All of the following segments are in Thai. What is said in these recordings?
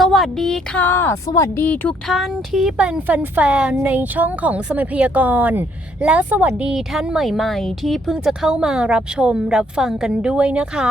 สวัสดีค่ะ สวัสดีทุกท่านที่เป็นแฟนๆในช่องของสมัยพยากรณ์ และสวัสดีท่านใหม่ๆ ที่เพิ่งจะเข้ามารับชมรับฟังกันด้วยนะคะ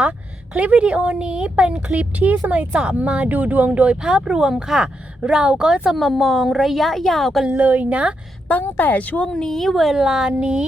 คลิปวิดีโอนี้เป็นคลิปที่สมัยจะมาดูดวงโดยภาพรวมค่ะ เราก็จะมามองระยะยาวกันเลยนะ ตั้งแต่ช่วงนี้เวลานี้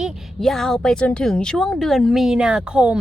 ยาวไปจนถึงช่วงเดือนมีนาคม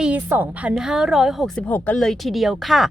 ปี 2566 กันเลยทีเดียวค่ะ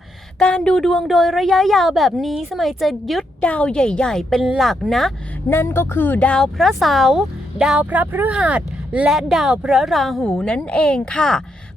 การดูดวงโดยระยะยาวแบบนี้สมัยจะยึดดาวใหญ่ ๆ เป็นหลักนะ นั่นก็คือดาวพระเสาร์ ดาวพระพฤหัส และดาวพระราหูนั่นเองค่ะ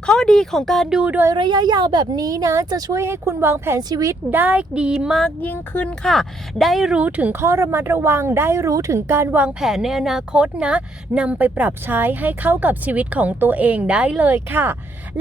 ข้อดีของการดูโดยระยะยาวแบบนี้นะ จะช่วยให้คุณวางแผนชีวิตได้ดีมากยิ่งขึ้นค่ะ ได้รู้ถึงข้อระมัดระวัง ได้รู้ถึงการวางแผนในอนาคตนะนำไปปรับใช้ให้เข้ากับชีวิตของตัวเองได้เลยค่ะ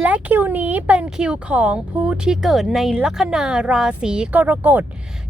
และคิวนี้เป็นคิวของผู้ที่เกิดในลัคนาราศีกรกฎ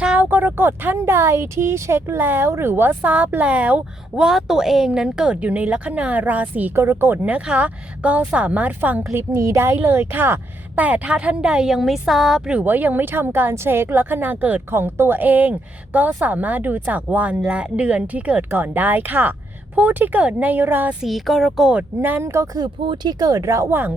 ชาวกรกฎท่านใดที่เช็คแล้วหรือว่าทราบแล้ว ว่าตัวเองนั้นเกิดอยู่ในลัคนาราศีกรกฎนะคะ ก็สามารถฟังคลิปนี้ได้เลยค่ะ แต่ถ้าท่านใดยังไม่ทราบหรือว่ายังไม่ทำการเช็คลัคนาเกิดของตัวเอง ก็สามารถดูจากวันและเดือนที่เกิดก่อนได้ค่ะ ผู้ที่เกิดในราศีกรกฎนั่นก็คือผู้ที่เกิดระหว่าง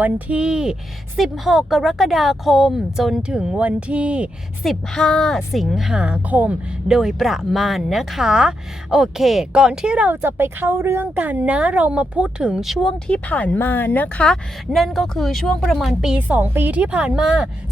วันที่ 16 กรกฎาคม จนถึงวันที่ 15 สิงหาคม โดยประมาณนะคะ โอเค ก่อนที่เราจะไปเข้าเรื่องกันนะ เรามาพูดถึงช่วงที่ผ่านมานะคะ นั่นก็คือช่วงประมาณปี 2 ปีที่ผ่านมา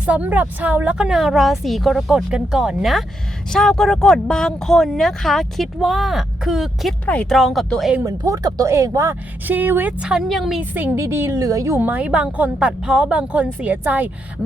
สำหรับชาวลัคนาราศีกรกฎกันก่อนนะ ชาวกรกฎบางคนนะคะ คิดว่าคือคิดไตร่ตรองกับตัวเองเหมือนพูดกับตัวเองว่า ชีวิตฉันยังมีสิ่งดีๆ เหลืออยู่ไหมบางคนตัดเพ้อบางคนเสียใจ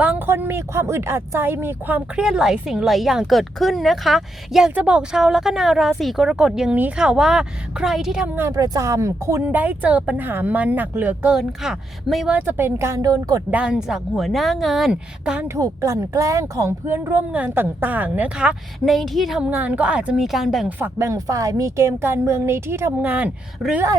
บางคนมีความอึดอัดใจ มีความเครียดหลายสิ่งหลายอย่างเกิดขึ้นนะคะ อยากจะบอกชาวลัคนาราศีกรกฎอย่างนี้ค่ะว่า ใครที่ทำงานประจำคุณได้เจอปัญหามันหนักเหลือเกินค่ะ ไม่ว่าจะเป็นการโดนกดดันจากหัวหน้างาน การถูกกลั่นแกล้งของเพื่อนร่วมงานต่างๆนะคะ ในที่ทำงานก็อาจจะมีการแบ่งฝักแบ่งฝ่าย มีเกมการเมืองในที่ทำงานหรืออา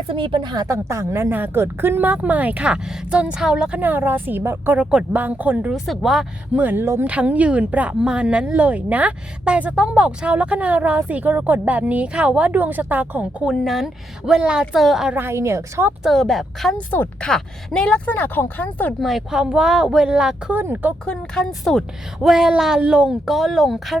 จจะมีปัญหาต่างๆ นานาเกิดขึ้นมากมายค่ะ จนชาวลัคนาราศีกรกฎบางคนรู้สึกว่าเหมือนล้มทั้งยืนประมาณนั้นเลยนะ แต่จะต้องบอกชาวลัคนาราศีกรกฎแบบนี้ค่ะว่าดวงชะตาของคุณนั้น เวลาเจออะไรเนี่ยชอบเจอแบบขั้นสุดค่ะ ในลักษณะของขั้นสุดหมายความว่าเวลาขึ้นก็ขึ้นขั้นสุด เวลาลงก็ลงขั้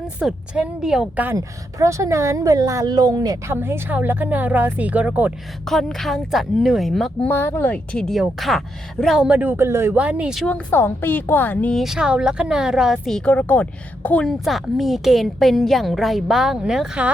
นสุดเช่นเดียวกัน เพราะฉะนั้นเวลาลงเนี่ยทำให้ชาวลัคนาราศีกรกฎค่อนข้างจะเหนื่อยมากๆเลยทีเดียวค่ะ เรามาดูกันเลยว่าในช่วง 2 ปีกว่านี้ชาวลัคนาราศีกรกฎ คุณจะมีเกณฑ์เป็นอย่างไรบ้างนะคะ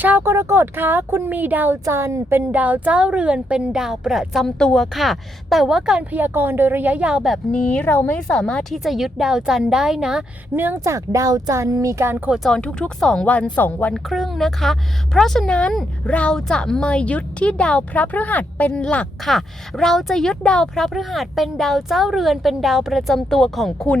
ชาวกรกฎคะคุณมีดาวจันทร์ เป็นดาวเจ้าเรือน เป็นดาวประจำตัวค่ะ แต่ว่าการพยากรณ์โดยระยะยาวแบบนี้เราไม่สามารถที่จะยึดดาวจันทร์ได้นะ เนื่องจากดาวจันทร์มีการโคจรทุกๆ 2 วัน 2 วันครึ่งนะคะ เพราะฉะนั้นเราจะมายึดที่ดาวพระพฤหัสเป็นหลักค่ะ เราจะยึดดาวพระพฤหัสเป็นดาวเจ้าเรือนเป็นดาวประจำตัวของคุณ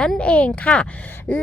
นั่นเองค่ะ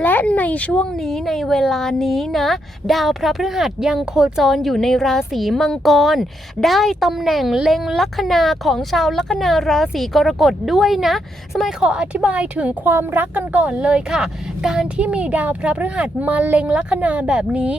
และในช่วงนี้ในเวลานี้นะ ดาวพระพฤหัสยังโคจรอยู่ในราศีมังกร ได้ตำแหน่งเล็งลัคนาของชาวลัคนาราศีกรกฎด้วยนะ สมัยขออธิบายถึงความรักกันก่อนเลยค่ะ การที่มีดาวพระพฤหัสมาเล็งลัคนาแบบนี้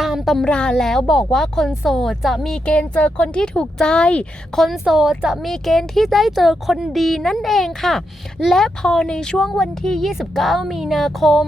ตามตำราแล้วบอกว่าคนโสดจะมีเกณฑ์เจอคนที่ถูกใจ คนโสดจะมีเกณฑ์ที่ได้เจอคนดีนั่นเองค่ะ และพอในช่วงวันที่ 29 มีนาคม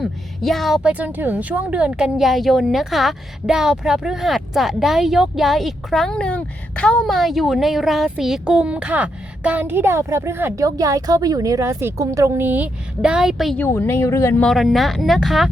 ยาวไปจนถึงช่วงเดือนกันยายนนะคะ ดาวพระพฤหัสจะได้ยกย้ายอีกครั้งหนึ่งเข้ามาอยู่ในราศีกุมค่ะ การที่ดาวพระพฤหัสยกย้ายเข้าไปอยู่ในราศีกุมตรงนี้ ได้ไปอยู่ในเรือนมรณะนะคะ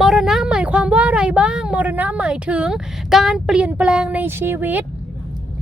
มรณะหมายความว่าอะไรบ้าง มรณะหมายถึง การเปลี่ยนแปลงในชีวิต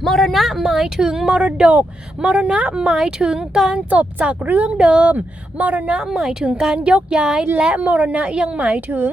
มรณะหมายถึงมรดก มรณะหมายถึงการจบจากเรื่องเดิม มรณะหมายถึงการยกย้าย และมรณะยังหมายถึง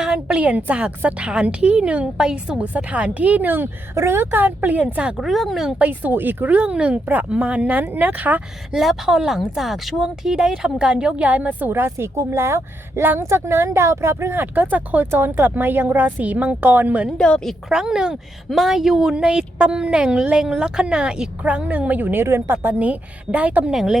การเปลี่ยนจากสถานที่หนึ่งไปสู่สถานที่หนึ่งหรือการเปลี่ยนจากเรื่องหนึ่งไปสู่อีกเรื่องหนึ่งประมาณนั้นนะคะ และพอหลังจากช่วงที่ได้ทำการยกย้ายมาสู่ราศีกุมแล้ว หลังจากนั้นดาวพระพฤหัสก็จะโคจรกลับมายังราศีมังกรเหมือนเดิมอีกครั้งหนึ่งมาอยู่ในตำแหน่งเลเล็งลัคนาอีกครั้งหนึ่งมาอยู่ในเรือนปัตตานิได้ตำแหน่งเล็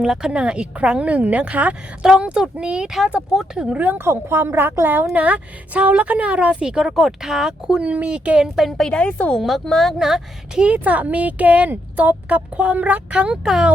งลัคนาอีกครั้งหนึ่งนะคะ ตรงจุดนี้ถ้าจะพูดถึงเรื่องของความรักแล้วนะ ชาวลัคนาราศีกรกฎคะคุณมีเกณฑ์เป็นไปได้สูงมากๆนะ ที่จะมีเกณฑ์จบกับความรักครั้งเก่า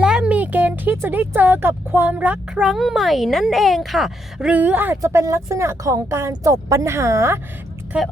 และมีเกณฑ์ที่จะได้เจอกับความรักครั้งใหม่นั่นเองค่ะ หรืออาจจะเป็นลักษณะของการจบปัญหา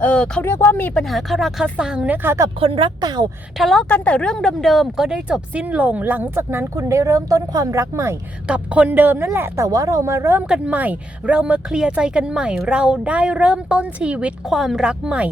เออเขาเรียกว่ามีปัญหาคาราคาซังนะคะ กับคนรักเก่า ทะเลาะกันแต่เรื่องเดิมๆก็ได้จบสิ้นลง หลังจากนั้นคุณได้เริ่มต้นความรักใหม่ กับคนเดิมนั่นแหละ แต่ว่าเรามาเริ่มกันใหม่ เรามาเคลียร์ใจกันใหม่ เราได้เริ่มต้นชีวิตความรักใหม่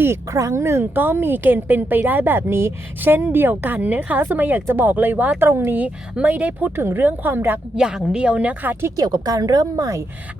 อีกครั้งหนึ่งก็มีเกณฑ์เป็นไปได้แบบนี้ เช่นเดียวกันนะคะสมัยอยากจะบอกเลยว่าตรงนี้ไม่ได้พูดถึงเรื่องความรักอย่างเดียวนะคะ ที่เกี่ยวกับการเริ่มใหม่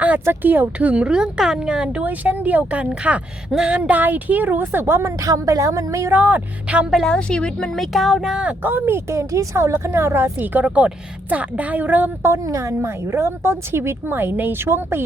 อาจจะเกี่ยวถึงเรื่องการงานด้วยเช่นเดียวกันค่ะงานใดที่รู้สึกว่ามันทำไปแล้วมันไม่รอดทำไปแล้วชีวิตมันไม่ก้าวหน้า ก็มีเกณฑ์ที่ชาวลัคนาราศีกรกฎจะได้เริ่มต้นงานใหม่ เริ่มต้นชีวิตใหม่ในช่วงปี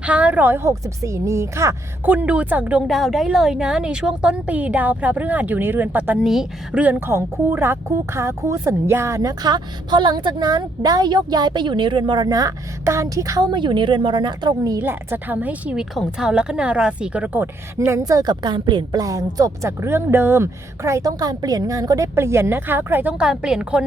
2564 นี้ค่ะ คุณดูจากดวงดาวได้เลยนะ ในช่วงต้นปีดาวพระพฤหัสอยู่ในเรือนปัตตานิเรือนของคู่รักคู่ค้าคู่สัญญานะคะพอหลังจากนั้นได้ยกย้ายไปอยู่ในเรือนมรณะ การที่เข้ามาอยู่ในเรือนมรณะตรงนี้แหละจะทำให้ชีวิตของชาวลัคนาราศีกรกฎนั้นเจอกับการเปลี่ยนแปลงจบจากเรื่องเดิม ใครต้องการเปลี่ยนงานก็ได้เปลี่ยนนะคะ ใครต้องการเปลี่ยนคน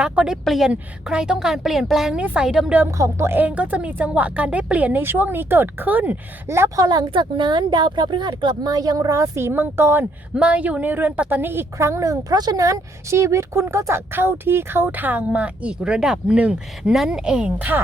รักก็ได้เปลี่ยน ใครต้องการเปลี่ยนแปลงนิสัยเดิมๆของตัวเองก็จะมีจังหวะการได้เปลี่ยนในช่วงนี้เกิดขึ้น และพอหลังจากนั้นดาวพระพฤหัสกลับมายังราศีมังกร มาอยู่ในเรือนปัตตานีอีกครั้งหนึ่ง เพราะฉะนั้นชีวิตคุณก็จะเข้าที่เข้าทางมาอีกระดับหนึ่ง นั่นเองค่ะ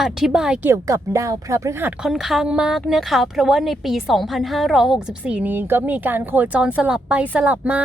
อธิบายเกี่ยวกับดาวพระพฤหัสค่อนข้างมากนะคะ เพราะว่าในปี 2564 นี้ก็มีการโคจรสลับไปสลับมา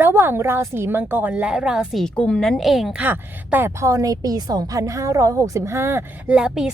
ระหว่างราศีมังกรและราศีกุมนั่นเองค่ะ แต่พอในปี 2565 และปี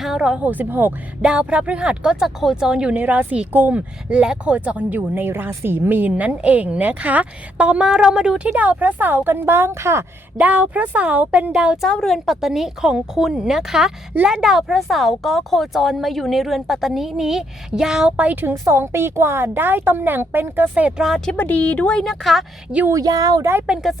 2566 ดาวพระพฤหัสก็จะโคจรอยู่ในราศีกุม และโคจรอยู่ในราศีมีนนั่นเองนะคะ ต่อมาเรามาดูที่ดาวพระเสาร์กันบ้างค่ะ ดาวพระเสาร์เป็นดาวเจ้าเรือนปัตตนิของคุณนะคะและดาวพระเสาร์ก็โคจรมาอยู่ในเรือนปัตตนินี้ ยาวไปถึง 2 ปีกว่าได้ตำแหน่งเป็นเกษตราธิบดีด้วยนะคะ อยู่ยาวได้เป็นเกษ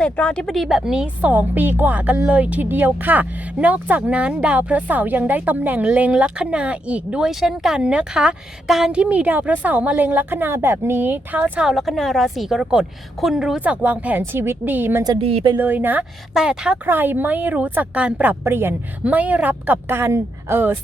ตราธิบดีแบบนี้ 2 ปีกว่ากันเลยทีเดียวค่ะ นอกจากนั้นดาวพระเสาร์ยังได้ตำแหน่งเล็งลัคนาอีกด้วยเช่นกันนะคะ การที่มีดาวพระเสาร์มาเล็งลัคนาแบบนี้ถ้าชาวลัคนาราศีกรกฎคุณรู้จักวางแผนชีวิตดีมันจะดีไปเลยนะ แต่ถ้าใครไม่รู้จักการปรับเปลี่ยนไม่รับกับการ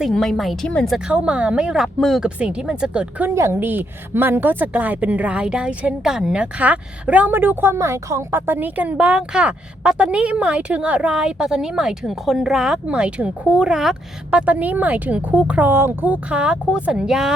สิ่งใหม่ ๆ ที่มันจะเข้ามาไม่รับมือกับสิ่งที่มันจะเกิดขึ้นอย่างดี มันก็จะกลายเป็นร้ายได้เช่นกันนะคะ เรามาดูความหมายของปัตตานิกันบ้างค่ะ ปัตตานิหมายถึงอะไร ปัตตานิหมายถึงคนรัก หมายถึงคู่รัก ปัตตานิหมายถึงคู่ครอง คู่ค้า คู่สัญญา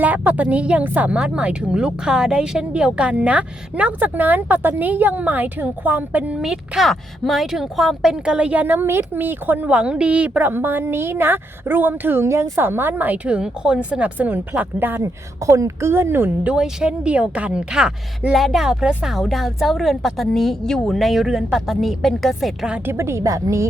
และปัตตานิยังสามารถหมายถึงลูกค้าได้เช่นเดียวกันนะ นอกจากนั้นปัตตานิยังหมายถึงความเป็นมิตรค่ะ หมายถึงความเป็นกัลยาณมิตร มีคนหวังดีประมาณนี้นะรวมถึงยังสามารถหมายถึงคนสนับสนุนผลักดัน คนเกื้อหนุนด้วยเช่นเดียวกันค่ะ และดาวพระเสาร์ดาวเจ้าเรือนปัตตานีอยู่ในเรือนปัตตานีเป็นเกษตราธิบดีแบบนี้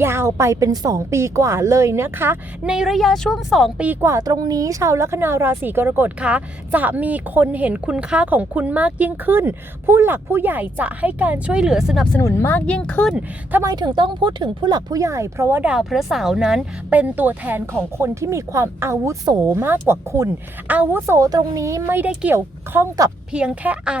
ยาวไปเป็น 2 ปีกว่าเลยนะคะ ในระยะช่วง 2 ปีกว่าตรงนี้ชาวลัคนาราศีกรกฎคะจะมีคนเห็นคุณค่าของคุณมากยิ่งขึ้น ผู้หลักผู้ใหญ่จะให้การช่วยเหลือสนับสนุนมากยิ่งขึ้นทำไมถึงต้องพูดถึงผู้หลักผู้ใหญ่ เพราะว่าดาวพระเสาร์นั้นเป็นตัวแทนของคนที่มีความอาวุโสมากกว่าคุณ อาวุโสตรงนี้ไม่ได้เกี่ยวข้องกับเพียงแค่อา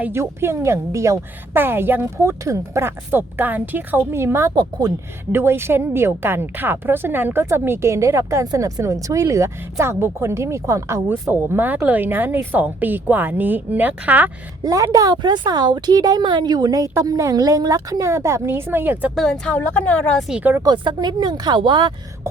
ยุเพียงอย่างเดียว แต่ยังพูดถึงประสบการณ์ที่เขามีมากกว่าคุณ ด้วยเช่นเดียวกันค่ะ เพราะฉะนั้นก็จะมีเกณฑ์ได้รับการสนับสนุนช่วยเหลือ จากบุคคลที่มีความอาวุโสมากเลยนะใน 2 ปีกว่านี้นะคะ และดาวพระเสาร์ที่ได้มาอยู่ในตำแหน่งเลงลัคนาแบบนี้สมัยอยากจะเตือนชาวลัคนาราศีกรกฎสักนิดนึงค่ะว่า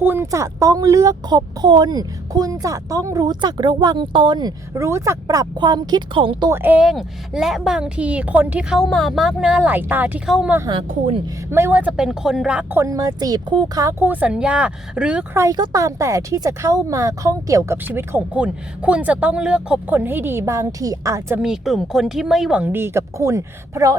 คุณจะต้ององเลือกคบคน คุณจะต้องรู้จักระวังตน รู้จักปรับความคิดของตัวเอง และบางทีคนที่เข้ามามากหน้าหลายตาที่เข้ามาหาคุณ ไม่ว่าจะเป็นคนรักคนมาจีบคู่ค้าคู่สัญญา หรือใครก็ตามแต่ที่จะเข้ามาข้องเกี่ยวกับชีวิตของคุณ คุณจะต้องเลือกคบคนให้ดีบางทีอาจจะมีกลุ่มคนที่ไม่หวังดีกับคุณ เพราะ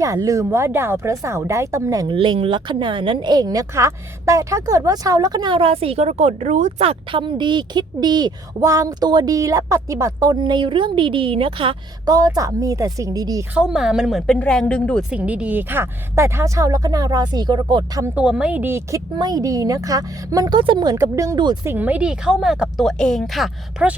อย่าลืมว่าดาวพระเสาร์ได้ตำแหน่งเล็งลัคนานั่นเองนะคะ แต่ถ้าเกิดว่าชาวลัคนาราศีกรกฎรู้รู้จักทำดีคิดดี วางตัวดีและปฏิบัติตนในเรื่องดีๆนะคะ ก็จะมีแต่สิ่งดีๆ เข้ามามันเหมือนเป็นแรงดึงดูดสิ่งดีๆ ค่ะ แต่ถ้าชาวลัคนาราศีกรกฎทำตัวไม่ดีคิดไม่ดีนะคะ มันก็จะเหมือนกับดึงดูดสิ่งไม่ดีเข้ามากับตัวเองค่ะ เพราะฉ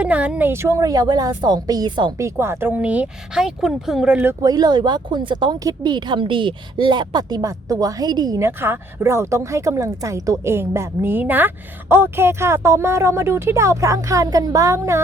ะนั้นในช่วงระยะเวลา 2 ปี 2 ปีกว่าตรงนี้ ให้คุณพึงระลึกไว้เลยว่าคุณจะต้องคิดดีทำดี และปฏิบัติตัวให้ดีนะคะ เราต้องให้กำลังใจตัวเองแบบนี้นะ โอเคค่ะต่อมาเรามาดูที่ดาวพระอังคารกันบ้างนะ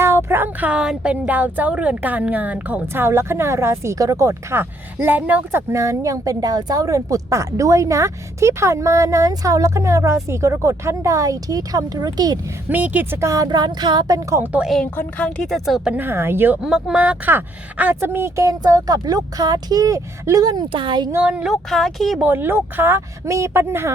ดาวพระอังคารเป็นดาวเจ้าเรือนการงานของชาวลัคนาราศีกรกฎค่ะ และนอกจากนั้นยังเป็นดาวเจ้าเรือนปุตตะด้วยนะ ที่ผ่านมานั้นชาวลัคนาราศีกรกฎท่านใดที่ทำธุรกิจ มีกิจการร้านค้าเป็นของตัวเองค่อนข้างที่จะเจอปัญหาเยอะมากๆค่ะ อาจจะมีเกณฑ์เจอกับลูกค้าที่เลื่อนจ่ายเงินลูกค้าขี้บน่นลูกค้า มีปัญหา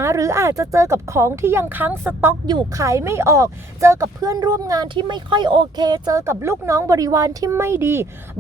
หรืออาจจะเจอกับของที่ยังค้างสต็อกอยู่ขายไม่ออก เจอกับเพื่อนร่วมงานที่ไม่ค่อยโอเค เจอกับลูกน้องบริวารที่ไม่ดี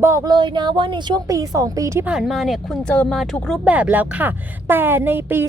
บอกเลยนะว่าในช่วงปี 2 ปีที่ผ่านมาเนี่ยคุณเจอมาทุกรูปแบบแล้วค่ะ แต่ในปี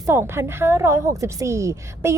2564 ปี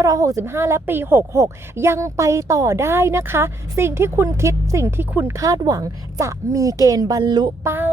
2565 และปี 66 ยังไปต่อได้นะคะ สิ่งที่คุณคิดสิ่งที่คุณคาดหวัง จะมีเกณฑ์บรรลุเป้า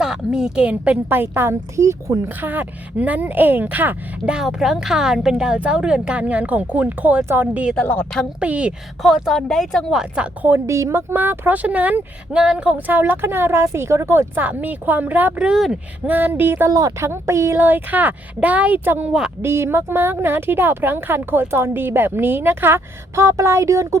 จะมีเกณฑ์เป็นไปตามที่คุณคาด นั่นเองค่ะ ดาวพระอังคารเป็นดาวเจ้าเรือนการงานของคุณโคจรดีตลอดทั้งปี โคจรได้จังหวะจะโคนดีมากๆ เพราะฉะนั้น งานของชาวลัคนาราศีกรกฎจะมีความราบรื่น งานดีตลอดทั้งปีเลยค่ะ ได้จังหวะดีมากๆนะที่ดาวพระอังคารโคจรดีแบบนี้นะคะ พอปลายเดือนกุ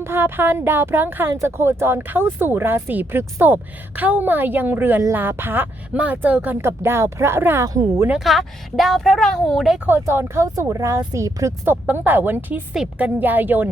มภาพันธ์ดาวพระอังคารจะโคจรเข้าสู่ราศีพฤกษภเข้ามายังเรือนลาภะมาเจอกันกับดาวพระราหูนะคะ ดาวพระราหูได้โคจรเข้าสู่ราศีพฤกษภตั้งแต่วันที่ 10 กันยายน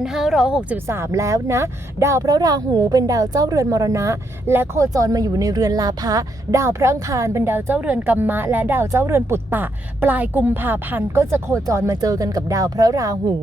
2563 แล้วนะ ดาวพระราหูเป็นดาวเจ้าเรือนมรณะ และโคจรมาอยู่ในเรือนลาภะดาวพระอังคารเป็นดาวเจ้าเรือนกัมมะ และดาวเจ้าเรือนปุตตะ ปลายกุมภาพันธ์ก็จะโคจรมาเจอกันกับดาวพระราหู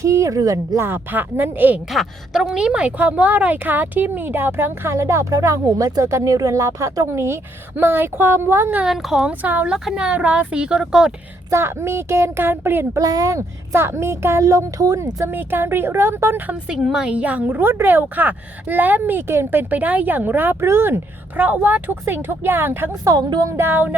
ที่เรือนลาภะนั่นเองค่ะ ตรงนี้หมายความว่าอะไรคะ ที่มีดาวพระอังคารและดาวพระราหูมาเจอกันในเรือนลาภะตรงนี้ หมายความว่างานของชาวลัคนาราศีกรกฎจะมีเกณฑ์การเปลี่ยนแปลง จะมีการลงทุนจะมีการริเริ่มต้นทำสิ่งใหม่อย่างรวดเร็วค่ะ และมีเกณฑ์เป็นไปได้อย่างราบรื่น เพราะว่าทุกสิ่งทุกอย่างทั้งสองดวงดาว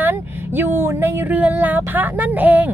นั้น อยู่ในเรือนลาภะนั่นเอง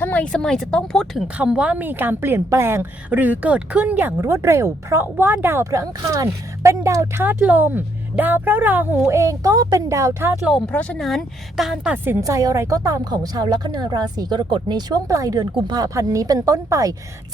ทำไมสมัยจะต้องพูดถึงคำว่ามีการเปลี่ยนแปลง หรือเกิดขึ้นอย่างรวดเร็ว เพราะว่าดาวพระอังคารเป็นดาวธาตุลม ดาวพระราหูเองก็เป็นดาวธาตุลม เพราะฉะนั้นการตัดสินใจอะไรก็ตามของชาวลัคนาราศีกรกฎในช่วงปลายเดือนกุมภาพันธ์นี้เป็นต้นไป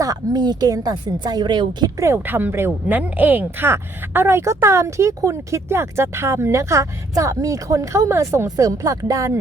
จะมีเกณฑ์ตัดสินใจเร็วคิดเร็วทำเร็วนั่นเองค่ะ อะไรก็ตามที่คุณคิดอยากจะทำนะคะ จะมีคนเข้ามาส่งเสริมผลักดัน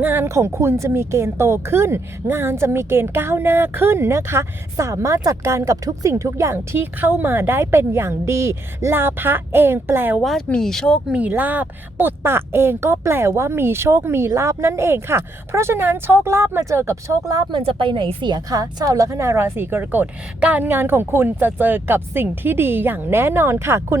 งานของคุณจะมีเกณฑ์โตขึ้น งานจะมีเกณฑ์ก้าวหน้าขึ้นนะคะ สามารถจัดการกับทุกสิ่งทุกอย่างที่เข้ามาได้เป็นอย่างดี ลาภะเองแปลว่ามีโชคมีลาบ ปุตตะเองก็แปลว่ามีโชคมีลาบนั่นเองค่ะ เพราะฉะนั้นโชคลาบมาเจอกับโชคลาบมันจะไปไหนเสียคะชาวลัคนาราศีกรกฎการงานของคุณจะเจอกับสิ่งที่ดีอย่างแน่นอนค่ะ คุณ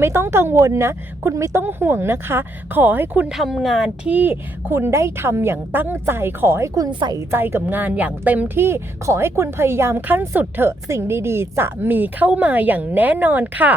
ไม่ต้องกังวลนะ คุณไม่ต้องห่วงนะคะ ขอให้คุณทำงานที่คุณได้ทำอย่างตั้งใจ ขอให้คุณใส่ใจกับงานอย่างเต็มที่ ขอให้คุณพยายามขั้นสุดเถอะสิ่งดีๆ จะมีเข้ามาอย่างแน่นอนค่ะ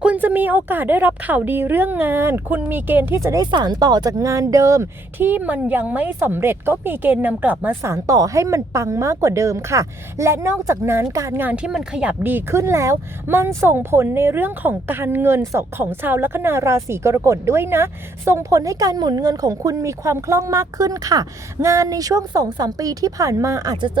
คุณจะมีโอกาสได้รับข่าวดีเรื่องงานคุณณมีเกณฑ์ที่จะได้สารต่อจากงานเดิม ที่มันยังไม่สำเร็จก็มีเกณฑ์นำกลับมาสารต่อให้มันปังมากกว่าเดิมค่ะ และนอกจากนั้นการงานที่มันขยับดีขึ้นแล้ว มันส่งผลในเรื่องของการเงินของชาวลัคนาราศีกรกฎด้วยนะ ส่งผลให้การหมุนเงินของคุณมีความคล่องมากขึ้นค่ะ งานในช่วง2อสปีที่ผ่านมาอาจจะเจ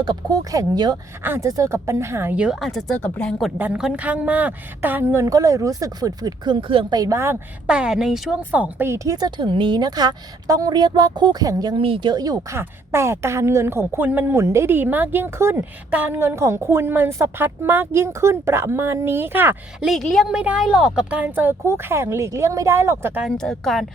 อกับคู่แข่งเยอะ อาจจะเจอกับปัญหาเยอะ อาจจะเจอกับแรงกดดันค่อนข้างมาก การเงินก็เลยรู้สึกฝืดๆเคืองๆไปบ้าง แต่ในช่วง2 ปีที่จะถึงนี้นะคะ ต้องเรียกว่าคู่แข่งยังมีเยอะอยู่ค่ะ แต่การเงินของคุณมันหมุนได้ดีมากยิ่งขึ้น การเงินของคุณมันสะพัดมากยิ่งขึ้นประมาณนี้ค่ะ หลีกเลี่ยงไม่ได้หรอกกับการเจอคู่แข่งหลีกเลี่ยงไม่ได้หรอกจากการเจอการ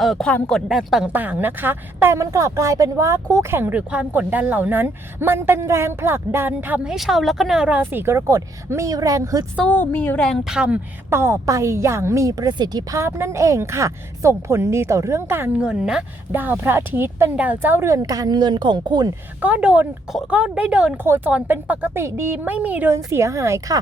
ออความกดดันต่างๆนะคะ แต่มันกลับกลายเป็นว่าคู่แข่งหรือความกดดันเหล่านั้น มันเป็นแรงผลักดันทำให้ชาวลัคนาราศีกรกฎมีแรงฮึดสู้ มีแรงทำต่อไปอย่างมีประสิทธิภาพนั่นเองค่ะส่งผลดีต่อเรื่องการเงินนะ ดาวพระอาทิตย์เป็นดาวเจ้าเรือนการเงินของคุณ ก็โดนก็ได้เดินโคจรเป็นปกติดีไม่มีเดินเสียหายค่ะ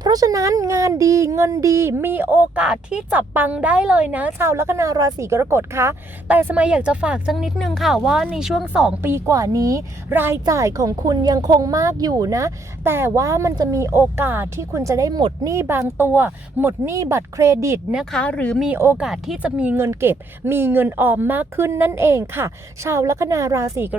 เพราะฉะนั้นงานดีเงินดีมีโอกาสที่จับปังได้เลยนะ ชาวลัคนาราศีกรกฎคะแต่สมัยอยากจะฝากสักนิดนึงค่ะว่าในช่วง 2 ปีกว่านี้ รายจ่ายของคุณยังคงมากอยู่นะ แต่ว่ามันจะมีโอกาสที่คุณจะได้หมดหนี้บางตัว หมดหนี้บัตรเครดิตนะคะ หรือมีโอกาสที่จะมีเงินเก็บ มีเงินออมมากขึ้นนั่นเองค่ะ ชาวลัคนาราศีก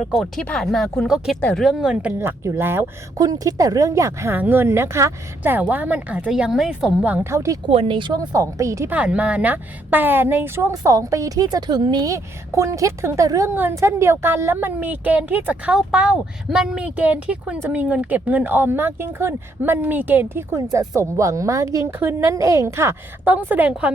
รกฎที่ผ่านมาคุณก็คิดแต่เรื่องเงินเป็นหลักอยู่แล้ว คุณคิดแต่เรื่องอยากหาเงินนะคะ แต่ว่ามันอาจจะยังไม่สมหวังเท่าที่ควรในช่วง 2 ปีที่ผ่านมานะ แต่ในช่วง 2 ปีที่จะถึงนี้ คุณคิดถึงแต่เรื่องเงินเช่นเดียวกัน แล้วมันมีเกณฑ์ที่จะเข้าเป้า มันมีเกณฑ์ที่คุณจะมีเงินเก็บเงินออมมากยิ่งขึ้น มันมีเกณฑ์ที่คุณจะสมหวังมากยิ่งขึ้นนั่นเองค่ะ ต้องแสดงความ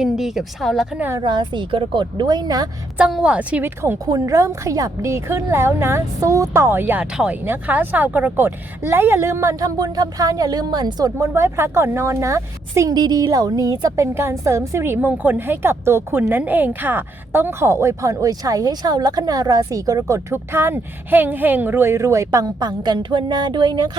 ยินดีกับชาวลัคนาราศีกรกฎด้วยนะ จังหวะชีวิตของคุณเริ่มขยับดีขึ้นแล้วนะ สู้ต่ออย่าถอยนะคะ ชาวกรกฎและอย่าลืมมันทำบุญทำทานอย่าลืมหมั่นสวดมนต์ไหว้พระก่อนนอนนะ สิ่งดีๆ เหล่านี้จะเป็นการเสริมสิริมงคลให้กับตัวคุณนั่นเองค่ะ ต้องขออวยพรอวยชัยให้ชาวลัคนาราศีกรกฎทุกท่านเฮงเฮงรวยรวยปังปังกันทั่วหน้าด้วยนะค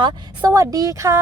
ะ สวัสดีค่ะ